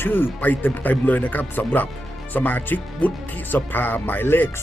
ชื่อไปเต็มๆเลยนะครับสำหรับสมาชิกวุฒิสภาหมายเลข 026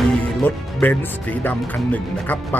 มีรถเบนซ์สีดำคันหนึ่งนะครับ ไป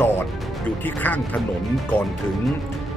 จอดอยู่ที่ข้างถนนก่อนถึง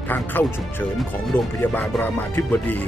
ทางเข้าฉุกเฉินของโรงพยาบาลรามาธิบดี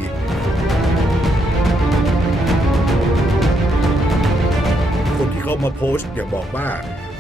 ที่เขามาโพสต์อย่าบอกว่า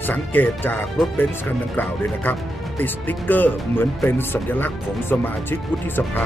สังเกตจากรถเบนซ์คันดังกล่าวเลยนะครับ ติดสติ๊กเกอร์เหมือนเป็นสัญลักษณ์ของสมาชิกวุฒิสภา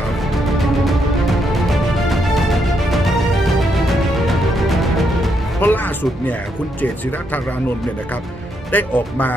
เพราะล่าสุดเนี่ยคุณเจตศิรธารานนท์เนี่ยนะครับ ได้ออกมา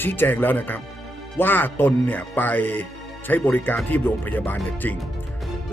ชี้แจงแล้วนะครับ ว่าตนเนี่ยไปใช้บริการที่โรงพยาบาลเนี่ยจริง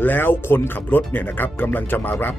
แล้วคนขับรถเนี่ยนะครับกำลังจะมารับ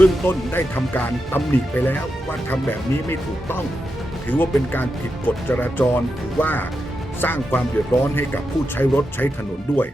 เบื้องต้นได้ทำการตำหนิไปแล้วว่าทำแบบนี้ไม่ถูกต้อง ถือว่าเป็นการผิดกฎจราจรถือว่าสร้างความเดือดร้อนให้กับผู้ใช้รถใช้ถนนด้วย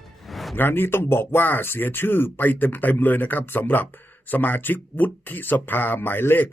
งานนี้ต้องบอกว่าเสียชื่อไปเต็มๆเลยนะครับสำหรับสมาชิกวุฒิสภาหมายเลข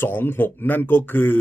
026 นั่นก็คือ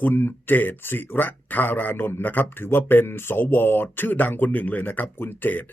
คุณเจตศิระธารานนท์นะครับ ถือว่าเป็นสวชื่อดังคนหนึ่งเลยนะครับ คุณเจต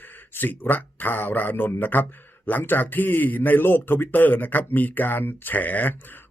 ศิระธารานนท์นะครับ หลังจากที่ในโลกทวิตเตอร์นะครับมีการแฉ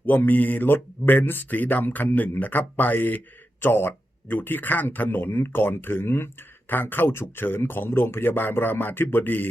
ว่ามีรถเบนซ์สีดำคันหนึ่งนะครับ ไปจอดอยู่ที่ข้างถนนก่อนถึงทางเข้าฉุกเฉินของโรงพยาบาลรามาธิบดี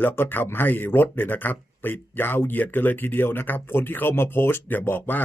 แล้วก็ทำให้รถเนี่ยนะครับ ติดยาวเหยียดกันเลยทีเดียวนะครับ คนที่เขามาโพสต์เนี่ยบอกว่า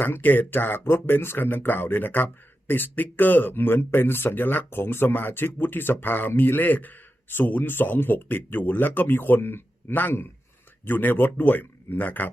สังเกตจากรถเบนซ์คันดังกล่าวเลยนะครับ ติดสติ๊กเกอร์เหมือนเป็นสัญลักษณ์ของสมาชิกวุฒิสภามีเลข 026 ติดอยู่ แล้วก็มีคน นั่งอยู่ในรถด้วยนะครับ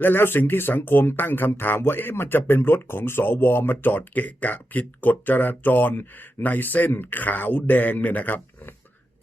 และแล้วสิ่งที่สังคมตั้งคำถามว่าเอ๊ะมันจะเป็นรถของสอวอมาจอดเกะกะผิดกฎจราจรในเส้นขาวแดงเนี่ยนะครับ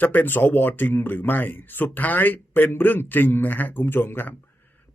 จะเป็นสวจริงหรือไม่ สุดท้ายเป็นเรื่องจริงนะฮะคุณผู้ชมครับ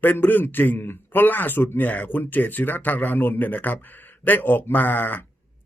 เป็นเรื่องจริง เพราะล่าสุดเนี่ยคุณเจตศิรธารานนท์เนี่ยนะครับ ได้ออกมา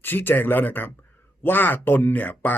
ชี้แจงแล้วนะครับ ว่าตนเนี่ยไป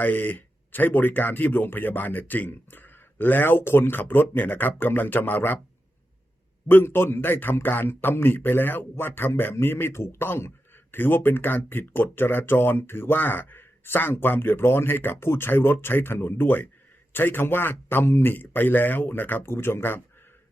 ใช้บริการที่โรงพยาบาลเนี่ยจริง แล้วคนขับรถเนี่ยนะครับกำลังจะมารับ เบื้องต้นได้ทำการตำหนิไปแล้วว่าทำแบบนี้ไม่ถูกต้อง ถือว่าเป็นการผิดกฎจราจร ถือว่าสร้างความเดือดร้อนให้กับผู้ใช้รถใช้ถนนด้วย ใช้คำว่าตำหนิไปแล้วนะครับคุณผู้ชมครับ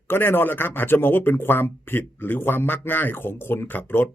ก็แน่นอนแล้วครับ อาจจะมองว่าเป็นความผิดหรือความมักง่ายของคนขับรถ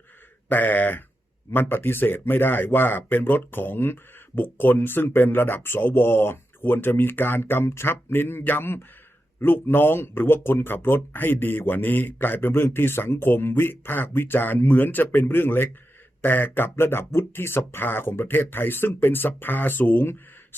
แต่มันปฏิเสธไม่ได้ว่าเป็นรถของบุคคลซึ่งเป็นระดับสว ควรจะมีการกำชับเน้นย้ำลูกน้องหรือว่าคนขับรถให้ดีกว่านี้ กลายเป็นเรื่องที่สังคมวิพากษ์วิจารณ์เหมือนจะเป็นเรื่องเล็ก แต่กับระดับวุฒิสภาของประเทศไทย ซึ่งเป็นสภาสูง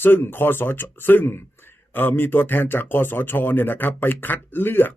ซึ่งคอสชซึ่งมีตัวแทนจากคอสชเนี่ยนะครับไปคัดเลือก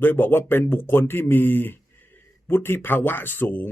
โดยบอกว่าเป็นบุคคลที่มีวุฒิภาวะสูง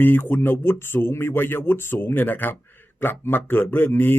มีคุณวุฒิสูง มีวัยวุฒิสูงเนี่ยนะครับ กลับมาเกิดเรื่องนี้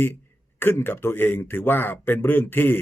ขึ้นกับตัวเอง ถือว่าเป็นเรื่องที่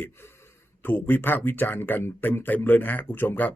ถูกวิพากษ์วิจารณ์กันเต็มๆเลยนะฮะคุณผู้ชมครับ